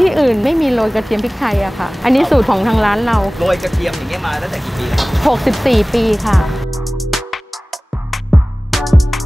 ที่อื่นไม่มีโรยกระเทียมพริกไทยอะค่ะ อันนี้สูตรของทางร้านเรา โรยกระเทียมอย่างเงี้ยมาตั้งแต่กี่ปีแล้วครับ64 ปีค่ะ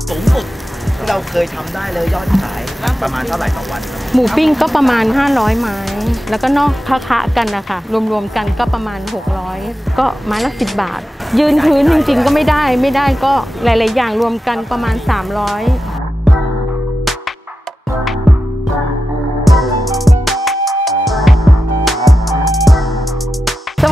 สูงสุดที่เราเคยทำได้เลยยอดขายประมาณเท่าไหร่ต่อวันครับหมูปิ้งก็ประมาณ 500 ไม้ แล้วก็นอกคะๆกันนะคะรวมๆกันก็ประมาณ 600 ก็ไม้ละ 10 บาท ยืนพื้นจริงๆก็ไม่ได้ ไม่ได้ก็หลายๆอย่างรวมกันประมาณ 300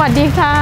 วัสดีค่ะ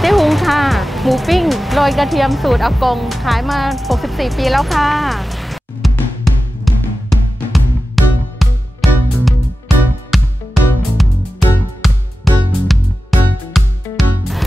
เจ๊หุงค่ะ หมูปิ้งโรยกระเทียมสูตรอากง ขายมา 64 ปีแล้วค่ะ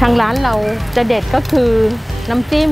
ทางร้านเราจะเด็ดก็คือน้ำจิ้ม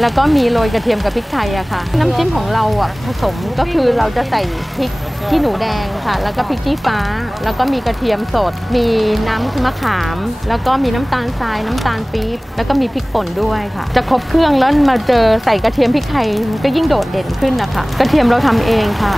แล้วก็มีโรยกระเทียมกับพริกไทยอะค่ะ น้ำจิ้มของเราอะผสมก็คือเราจะใส่พริกที่หนูแดงค่ะ แล้วก็พริกชี้ฟ้า แล้วก็มีกระเทียมสด มีน้ำมะขาม แล้วก็มีน้ำตาลทราย น้ำตาลปี๊บ แล้วก็มีพริกป่นด้วยค่ะ จะครบเครื่องแล้วมาเจอใส่กระเทียมพริกไทยก็ยิ่งโดดเด่นขึ้นนะคะ กระเทียมเราทำเองค่ะ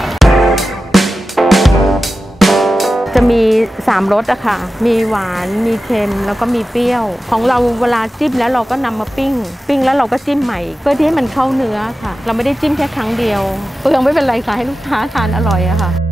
จะมี 3รสอะค่ะ มีหวาน มีเค็ม แล้วก็มีเปรี้ยว ของเราเวลาจิ้มแล้วเราก็นำมาปิ้ง ปิ้งแล้วเราก็จิ้มใหม่ เพื่อที่ให้มันเข้าเนื้อค่ะ เราไม่ได้จิ้มแค่ครั้งเดียว เปลืองไม่เป็นไรค่ะให้ลูกค้าทานอร่อยอะค่ะ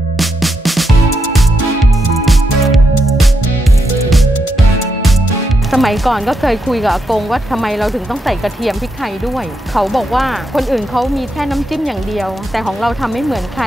สมัยก่อนก็เคยคุยกับอากงว่าทำไมเราถึงต้องใส่กระเทียมพริกไทยด้วย เขาบอกว่าคนอื่นเขามีแค่น้ำจิ้มอย่างเดียว แต่ของเราทำไม่เหมือนใคร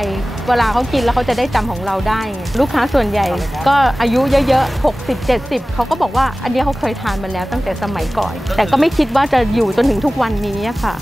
เวลาเขากินแล้วเขาจะได้จำของเราได้ ลูกค้าส่วนใหญ่ ก็อายุเยอะๆ 60 70 เขาก็บอกว่าอันนี้เขาเคยทานมาแล้วตั้งแต่สมัยก่อน แต่ก็ไม่คิดว่าจะอยู่จนถึงทุกวันนี้ค่ะ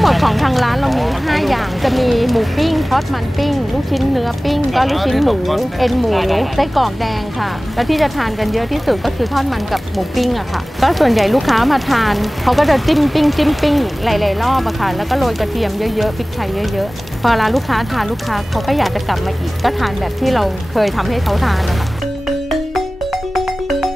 งหมดของทางร้านเรามี 5 อย่างจะมีหมูปิ้งทอดมันปิ้ง ลูกชิ้นเนื้อปิ้ง ก็ลูกชิ้นหมู เอ็นหมูไส้กรอกแดงค่ะ แล้วที่จะทานกันเยอะที่สุดก็คือทอดมันกับหมูปิ้งอะค่ะ ก็ส่วนใหญ่ลูกค้ามาทานเขาก็จะจิ้มปิ้งจิ้มปิ้งหลายๆรอบอะค่ะ แล้วก็โรยกระเทียมเยอะๆพริกไทยเยอะๆพอเวลาลูกค้าทานลูกค้าเขาก็อยากจะกลับมาอีก ก็ทานแบบที่เราเคยทำให้เขาทานนะคะ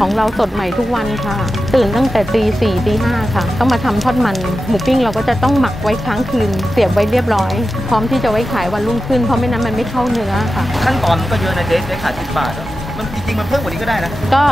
ของเราสดใหม่ทุกวันค่ะ ตื่นตั้งแต่ตีสี่ตีห้าค่ะ ต้องมาทำทอดมันหมูปิ้งเราก็จะต้องหมักไว้ค้างคืน เสียบไว้เรียบร้อย พร้อมที่จะไว้ขายวันรุ่งขึ้นเพราะไม่นั้นมันไม่เข้าเนื้อค่ะ ขั้นตอนก็เยอะนะเจ๊เจ๊ขายสิบบาทอ มันจริงๆมันเพิ่มกว่านี้ก็ได้นะ ก็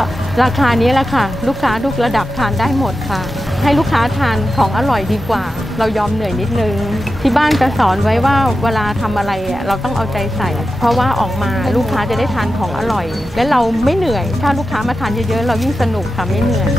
ราคานี้แหละค่ะ ลูกค้าทุกระดับทานได้หมดค่ะ ให้ลูกค้าทานของอร่อยดีกว่า เรายอมเหนื่อยนิดนึง ที่บ้านจะสอนไว้ว่าเวลาทำอะไรอะเราต้องเอาใจใส่ เพราะว่าออกมาลูกค้าจะได้ทานของอร่อย และเราไม่เหนื่อย ถ้าลูกค้ามาทานเยอะๆ เรายิ่งสนุกค่ะไม่เหนื่อย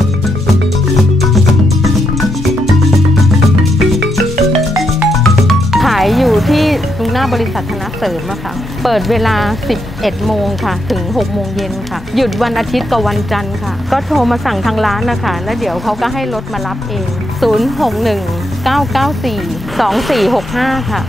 อยู่ที่ตรงหน้าบริษัทธนเสริมอะค่ะ เปิดเวลา 11 โมงค่ะ ถึง 6 โมงเย็นค่ะ หยุดวันอาทิตย์กับวันจันทร์ค่ะ ก็โทรมาสั่งทางร้านนะคะ แล้วเดี๋ยวเขาก็ให้รถมารับเอง 061 994 2465 ค่ะ